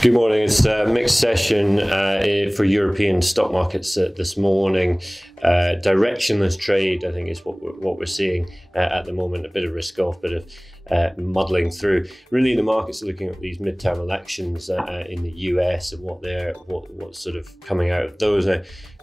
Good morning. It's a mixed session uh, for European stock markets uh, this morning. Uh, directionless trade, I think, is what we're, what we're seeing uh, at the moment. A bit of risk off, bit of uh, muddling through. Really, the markets are looking at these midterm elections uh, in the US and what they're what what's sort of coming out of those.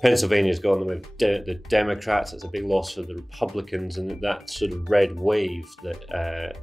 Pennsylvania's gone the way of de- the Democrats. That's a big loss for the Republicans, and that sort of red wave that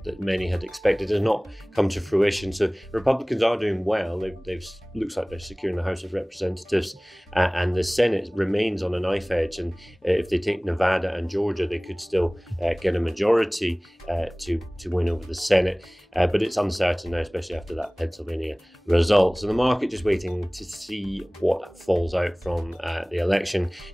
that many had expected has not come to fruition. So Republicans are doing well. They've, they've looks like they're securing the House of Representatives, and the Senate remains on a knife edge and uh, if they take Nevada and Georgia, they could still uh, get a majority uh, to to win over the Senate. But it's uncertain now, especially after that Pennsylvania result. So the market just waiting to see what falls out from the election.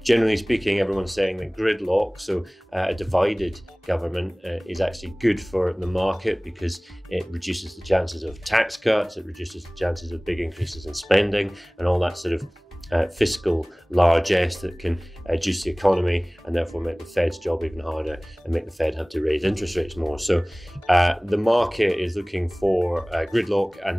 Generally speaking, everyone's saying that gridlock, so a divided government, is actually good for the market because it reduces the chances of tax cuts, it reduces the chances of big increases in spending, and all that sort of uh, fiscal largesse that can uh, juice the economy and therefore make the Fed's job even harder and make the Fed have to raise interest rates more. So uh, the market is looking for gridlock and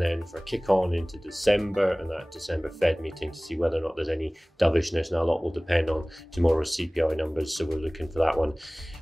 then for a kick on into December and that December Fed meeting to see whether or not there's any dovishness. Now, a lot will depend on tomorrow's CPI numbers, so we're looking for that one.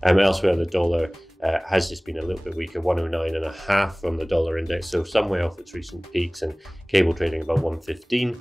Um, elsewhere, the dollar uh, has just been a little bit weaker, 109 and a half from the dollar index, so some way off its recent peaks, and cable trading about 115.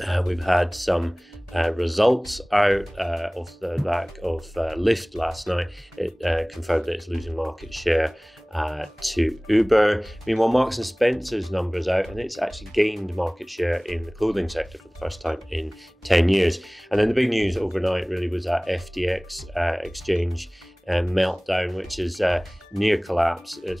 Uh, we've had some uh, results out uh, of the back of uh, Lyft last night. It uh, confirmed that it's losing market share uh, to Uber. Meanwhile, Marks and Spencer's numbers out, and it's actually gained market share in the clothing sector for the first time in 10 years. And then the big news overnight really was that FTX exchange um, meltdown, which is uh, near collapse. It's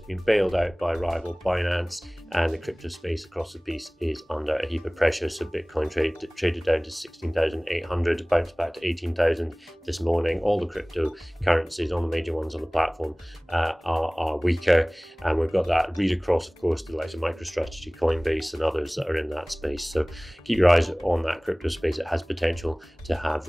been bailed out by rival Binance, and the crypto space across the piece is under a heap of pressure. So Bitcoin trade, traded down to 16,800, bounced back to 18,000 this morning. All the crypto currencies, all the major ones on the platform, uh, are, are, weaker. And we've got that read across, of course, to the likes of MicroStrategy, Coinbase, and others that are in that space. So keep your eyes on that crypto space. It has potential to have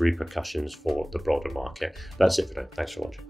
repercussions for the broader market. That's it for now. Thanks for watching.